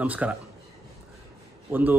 ನಮಸ್ಕಾರ. ಒಂದು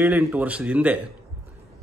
ಏಳೆಂಟು ವರ್ಷದ ಹಿಂದೆ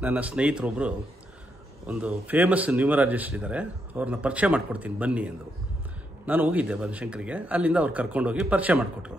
ನನ್ನ ಸ್ನೇಹಿತರೊಬ್ಬರು ಒಂದು ಫೇಮಸ್ ನ್ಯೂಮರಾಲಜಿಸ್ಟ್ ಇದ್ದಾರೆ ಅವ್ರನ್ನ ಪರಿಚಯ ಮಾಡಿಕೊಡ್ತೀನಿ, ಬನ್ನಿ ಅಂದರು ನಾನು ಹೋಗಿದ್ದೆ ಬನಶಂಕರಿಗೆ. ಅಲ್ಲಿಂದ ಅವ್ರು ಕರ್ಕೊಂಡೋಗಿ ಪರಿಚಯ ಮಾಡಿಕೊಟ್ರು.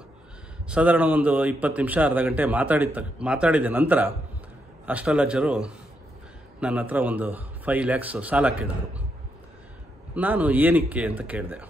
ಸಾಧಾರಣ ಒಂದು ಇಪ್ಪತ್ತು ನಿಮಿಷ, ಅರ್ಧ ಗಂಟೆ ಮಾತಾಡಿದ ಮಾತಾಡಿದ ನಂತರ ಅಷ್ಟಲಾಜರು ನನ್ನ ಹತ್ರ ಒಂದು ಫೈವ್ ಲ್ಯಾಕ್ಸ್ ಸಾಲ ಕೇಳಿದ್ರು. ನಾನು ಏನಕ್ಕೆ ಅಂತ ಕೇಳಿದೆ.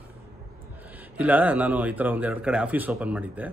ಇಲ್ಲ, ನಾನು ಈ ಥರ ಒಂದು ಎರಡು ಕಡೆ ಆಫೀಸ್ ಓಪನ್ ಮಾಡಿದ್ದೆ.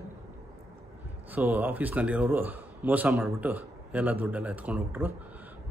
ಸೊ ಆಫೀಸ್ನಲ್ಲಿರೋರು ಮೋಸ ಮಾಡಿಬಿಟ್ಟು ಎಲ್ಲ ದುಡ್ಡೆಲ್ಲ ಎತ್ಕೊಂಡು ಹೋಗ್ಬಿಟ್ರು.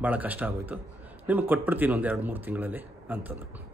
ಭಾಳ ಕಷ್ಟ ಆಗೋಯ್ತು. ನಿಮಗೆ ಕೊಟ್ಬಿಡ್ತೀನಿ ಒಂದು ಎರಡು ಮೂರು ತಿಂಗಳಲ್ಲಿ ಅಂತಂದರು.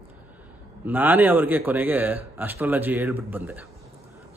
ನಾನೇ ಅವ್ರಿಗೆ ಕೊನೆಗೆ ಅಸ್ಟ್ರಾಲಜಿ ಹೇಳ್ಬಿಟ್ಟು ಬಂದೆ.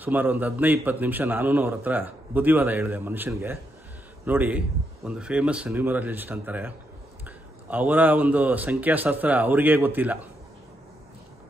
ಸುಮಾರು ಒಂದು ಹದಿನೈದು, ಇಪ್ಪತ್ತು ನಿಮಿಷ ನಾನು ಅವ್ರ ಹತ್ರ ಬುದ್ಧಿವಾದ ಹೇಳಿದೆ ಮನುಷ್ಯನಿಗೆ. ನೋಡಿ, ಒಂದು ಫೇಮಸ್ ನ್ಯೂಮರಾಲಜಿಸ್ಟ್ ಅಂತಾರೆ. ಅವರ ಒಂದು ಸಂಖ್ಯಾಶಾಸ್ತ್ರ ಅವ್ರಿಗೇ ಗೊತ್ತಿಲ್ಲ.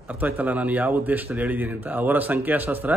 ಅರ್ಥ ಆಯ್ತಲ್ಲ ನಾನು ಯಾವ ಉದ್ದೇಶದಲ್ಲಿ ಹೇಳಿದ್ದೀನಿ ಅಂತ? ಅವರ ಸಂಖ್ಯಾಶಾಸ್ತ್ರ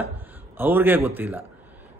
ಅವ್ರಿಗೇ ಗೊತ್ತಿಲ್ಲ.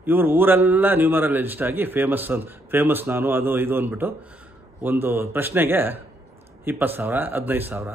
ಇವರು ಊರೆಲ್ಲ ನ್ಯೂಮರಾಲಜಿಸ್ಟ್ ಆಗಿ ಫೇಮಸ್ ಫೇಮಸ್ ನಾನು, ಅದು, ಇದು ಅಂದ್ಬಿಟ್ಟು ಒಂದು ಪ್ರಶ್ನೆಗೆ ಇಪ್ಪತ್ತು ಸಾವಿರ, ಹದಿನೈದು ಸಾವಿರ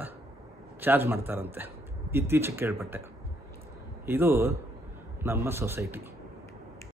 ಚಾರ್ಜ್ ಮಾಡ್ತಾರಂತೆ. ಇತ್ತೀಚೆಗೆ ಕೇಳ್ಪಟ್ಟೆ. ಇದು ನಮ್ಮ ಸೊಸೈಟಿ.